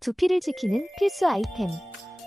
두피를 지키는 필수 아이템.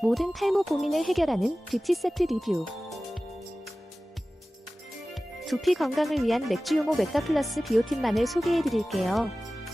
모든 탈모 고민을 해결하는 뷰티 세트 리뷰. 두피 건강을 위한 맥주효모 메가플러스 비오틴만을 소개해 드릴게요.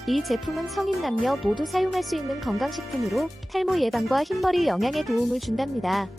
이 제품은 성인 남녀 모두 사용할 수 있는 건강식품으로 탈모 예방과 흰머리 영양에 도움을 준답니다.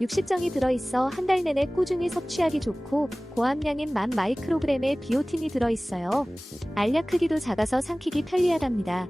60정이 들어있어 한 달 내내 꾸준히 섭취하기 좋고 고함량인 만 마이크로그램의 비오틴이 들어있어요. 알약 크기도 작아서 삼키기 편리하답니다.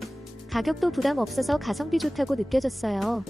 가격도 부담 없어서 가성비 좋다고 느껴졌어요.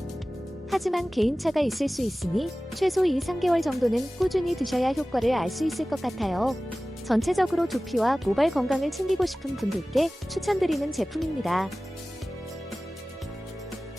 하지만 개인차가 있을 수 있으니 최소 2, 3개월 정도는 꾸준히 드셔야 효과를 알 수 있을 것 같아요. 전체적으로 두피와 모발 건강을 챙기고 싶은 분들께 추천드리는 제품입니다.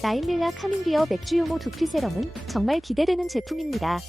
나인밀라 카밍비어 맥주 효모 두피 세럼은 정말 기대되는 제품입니다.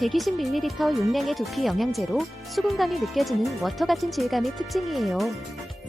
120ml 용량의 두피 영양제로 수분감이 느껴지는 워터 같은 질감이 특징이에요.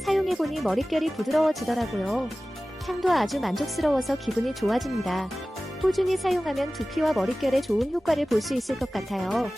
사용해보니 머릿결이 부드러워지더라고요. 향도 아주 만족스러워서 기분이 좋아집니다. 꾸준히 사용하면 두피와 머릿결에 좋은 효과를 볼 수 있을 것 같아요.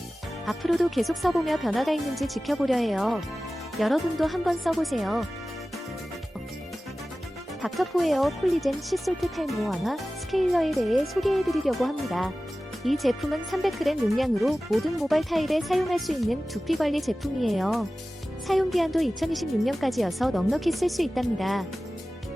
앞으로도 계속 써보며 변화가 있는지 지켜보려 해요. 여러분도 한번 써보세요. 닥터포에어 콜리젠 시솔트 탈모 완화 스케일러에 대해 소개해드리려고 합니다. 이 제품은 300g 용량으로 모든 모발 타입에 사용할 수 있는 두피 관리 제품이에요. 사용 기한도 2026년까지여서 넉넉히 쓸 수 있답니다.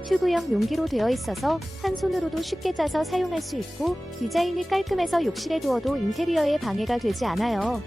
튜브형 용기로 되어 있어서 한 손으로도 쉽게 짜서 사용할 수 있고 디자인이 깔끔해서 욕실에 두어도 인테리어에 방해가 되지 않아요.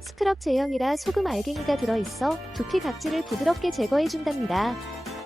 스크럽 제형이라 소금 알갱이가 들어있어 두피 각질을 부드럽게 제거해준답니다.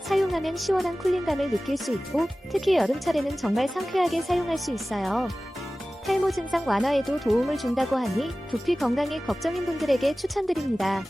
사용하면 시원한 쿨링감을 느낄 수 있고 특히 여름철에는 정말 상쾌하게 사용할 수 있어요. 탈모 증상 완화에도 도움을 준다고 하니 두피 건강에 걱정인 분들에게 추천드립니다.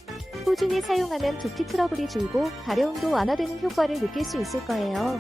꾸준히 사용하면 두피 트러블이 줄고 가려움도 완화되는 효과를 느낄 수 있을 거예요.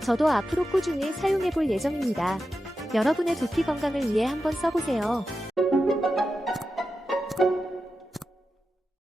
저도 앞으로 꾸준히 사용해 볼 예정입니다. 여러분의 두피 건강을 위해 한번 써보세요.